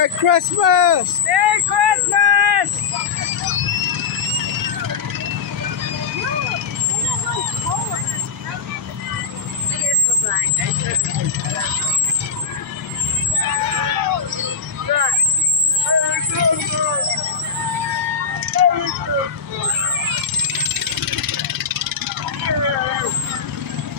Merry Christmas! Merry Christmas! Merry Christmas!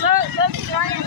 Look,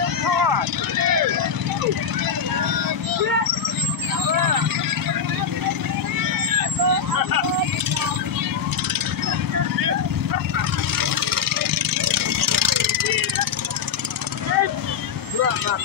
em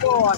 buồn.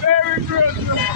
Merry Christmas!